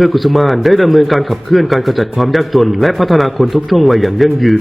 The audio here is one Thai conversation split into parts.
เพื่อกุสุมานได้ดำเนินการขับเคลื่อนการขจัดความยากจน และพัฒนาคนทุกช่วงวัยอย่างยั่งยืน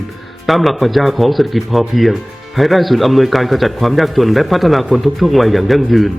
ตามหลักปรัชญาของเศรษฐกิจพอเพียงภายใต้ศูนย์อำนวยการขจัดความยากจน และพัฒนาคนทุกช่วงวัยอย่างยั่งยืน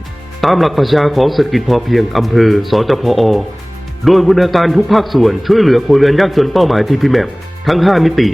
ตามหลักปรัชญาของเศรษฐกิจพอเพียงอำเภอ สจพอ โดยบูรณาการทุกภาคส่วนช่วยเหลือครัวเรือนยากจนเป้าหมายทีพีแมทั้ง 5 มิติ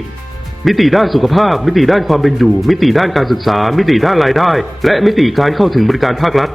มิติด้านสุขภาพ มิติด้านความเป็นอยู่ มิติด้านการศึกษา มิติด้านรายได้ และมิติการเข้าถึงบริการภาครัฐ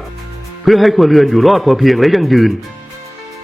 เพื่อให้ครัวเรือนอยู่รอดพอเพียงและยั่งยืน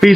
ปี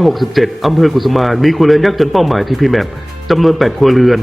2567 อำเภอกุสุมานมีครัวเรือนยากจนเป้าหมาย TPMAP จำนวน 8 ครัวเรือน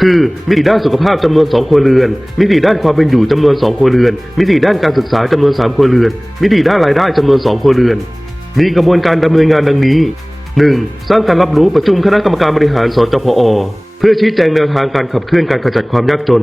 คือมิติด้านสุขภาพจำนวน 2 ครัวเรือน มิติด้านความเป็นอยู่จำนวน 2 ครัวเรือน มิติด้านการศึกษาจำนวน 3 ครัวเรือน มิติด้านรายได้จำนวน 2 ครัวเรือน มีกระบวนการดำเนินงานดังนี้ 1. สร้างการรับรู้ประชุมคณะกรรมการบริหารสจพอ เพื่อชี้แจงแนวทางการขับเคลื่อนการขจัดความยากจน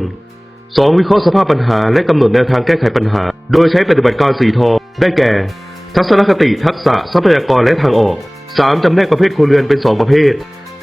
2. วิเคราะห์สภาพปัญหาและกำหนดแนวทางแก้ไขปัญหา โดยใช้ปฏิบัติการสีทอได้แก่ ทัศนคติทักษะทรัพยากรและทางออก 3. จำแนกประเภทครัวเรือนเป็น 2 ประเภท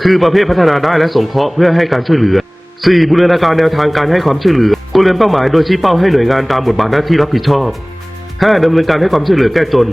คือประเภทพัฒนาได้และสงเคราะห์เพื่อให้การช่วยเหลือ 4. บูรณาการแนวทางการให้ความช่วยเหลือครัวเรือนเป้าหมายโดยชี้เป้าให้หน่วยงานตามบทบาทหน้าที่รับผิดชอบ 5. ดำเนินการให้ความช่วยเหลือแก้จน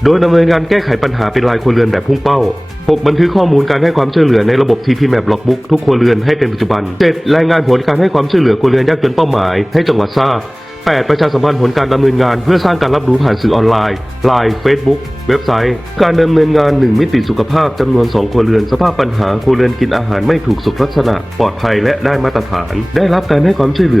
โดยดำเนินการแก้ไขปัญหาเป็นรายครัวเรือนแบบพุ่งเป้า 6. บันทึกข้อมูลการให้ความช่วยเหลือในระบบ TPMAP Logbook ทุกครัวเรือนให้เป็นปัจจุบัน 7. รายงานผลการให้ความช่วยเหลือครัวเรือนยากจนเป้าหมายให้จังหวัดทราบ 8. ประชาสัมพันธ์ผลการดำเนินงานเพื่อสร้างการรับรู้ผ่านสื่อออนไลน์ Line Facebook เว็บไซต์ การดำเนินงาน 1 มิติสุขภาพจำนวน 2ครัวเรือนสภาพปัญหาครัวเรือนกินอาหารไม่ถูกสุขลักษณะ ปลอดภัยและได้มาตรฐาน ได้รับการให้ความช่วยเหลื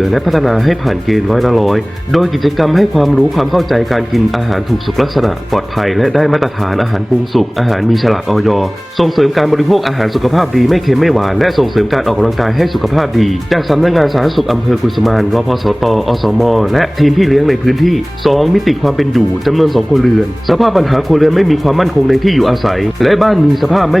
อและพัฒนาให้ผ่านเกณฑ์ร้อยละร้อย โดยกิจกรรมให้ความรู้ความเข้าใจการกินอาหารถูกสุขลักษณะ ปลอดภัยและได้มาตรฐานอาหารปรุงสุกอาหารมีฉลากออยส่งเสริมการบริโภคอาหารสุขภาพดีไม่เค็มไม่หวานและส่งเสริมการออกกำลังกายให้สุขภาพดี จากสำนักงานสาธารณสุขอำเภอกุสมานรพสตอสม และทีมพี่เลี้ยงในพื้นที่ 2 มิติความเป็นอยู่จำนวน2ครัวเรือน สภาพปัญหาครัวเรือนไม่มีความมั่นคงในที่อยู่อาศัย และบ้านมีสภาพไม่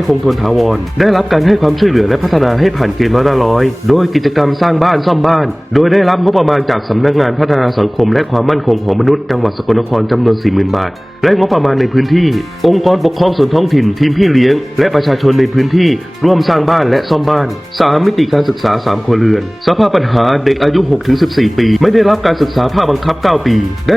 คงทนถาวร ได้รับการให้ความช่วยเหลือและพัฒนาให้ผ่านเกณฑ์ร้อยละร้อย โดยกิจกรรมสร้างบ้านซ่อมบ้าน โดยได้รับงบประมาณจากสำนักงานพัฒนาสังคมและความมั่นคงของมนุษย์จังหวัดสกลนครจำนวน 40,000 บาท และงบประมาณในพื้นที่ องค์กรปกครองส่วนท้องถิ่น ทีมพี่เลี้ยง และประชาชนในพื้นที่ร่วมสร้างบ้านและซ่อมบ้าน 3 มิติการศึกษา 3ครัวเรือน สภาพปัญหาเด็กอายุ 6-14 ปี ไม่ได้รับการศึกษาภาคบังคับ 9 ปี ได้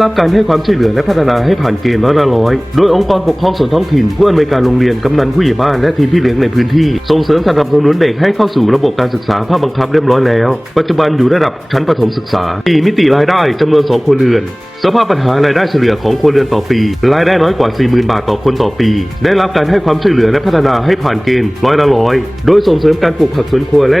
รับการให้ความช่วยเหลือและพัฒนาให้ผ่านเกณฑ์ร้อยละร้อย โดยองค์ค์กรปกครองส่วนท้องถิ่นผู้อำนวยการโรงเรียนกำนันผู้ใหญ่บ้านและทีมพี่เลี้ยงในพื้นที่ ส่งเสริมสนับสนุนเด็กให้เข้าสู่ระบบการศึกษาภาคบังคับเรียบร้อยแล้ว ปัจจุบันอยู่ระดับชั้นประถมศึกษา4มิติรายได้จำนวนสองครัวเรือนสภาพปัญหารายได้เฉลี่ยของครัวเรือนต่อปี รายได้น้อยกว่า 40,000 บาทต่อคนต่อปี ได้รับการให้ความช่วยเหลือและพัฒนาให้ผ่านเกณฑ์ร้อยละร้อย โดยส่งเสริมการปลูกผักสวนครัวและ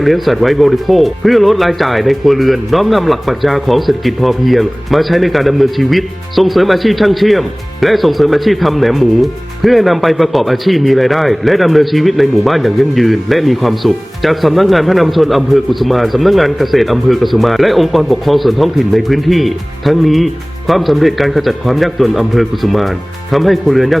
เลี้ยงสัตว์ไว้บริโภค เพื่อลดรายจ่ายในครัวเรือน น้อมนำหลักปรัชญาของเศรษฐกิจพอเพียง มาใช้ในการดำเนินชีวิต ส่งเสริมอาชีพช่างเชื่อม และส่งเสริมอาชีพทำแหนมหมู เพื่อนำไปประกอบอาชีพมีรายได้ และดำเนินชีวิตในหมู่บ้านอย่างยั่งยืน และมีความสุข จากสำนักงานพระนำชนอำเภอกุสุมานสำนักงานเกษตรอำเภอกุสุมานและองค์กรปกครองส่วนท้องถิ่นในพื้นที่ ทั้งนี้ ความสำเร็จการขจัดความยากจนอำเภอกุสุมานทำให้ครัวเรือนยา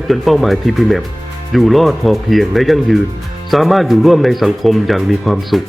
กจนเป้าหมายทีพีแมอยู่รอดพอเพียงและยั่งยืน สามารถอยู่ร่วมในสังคมอย่างมีความสุข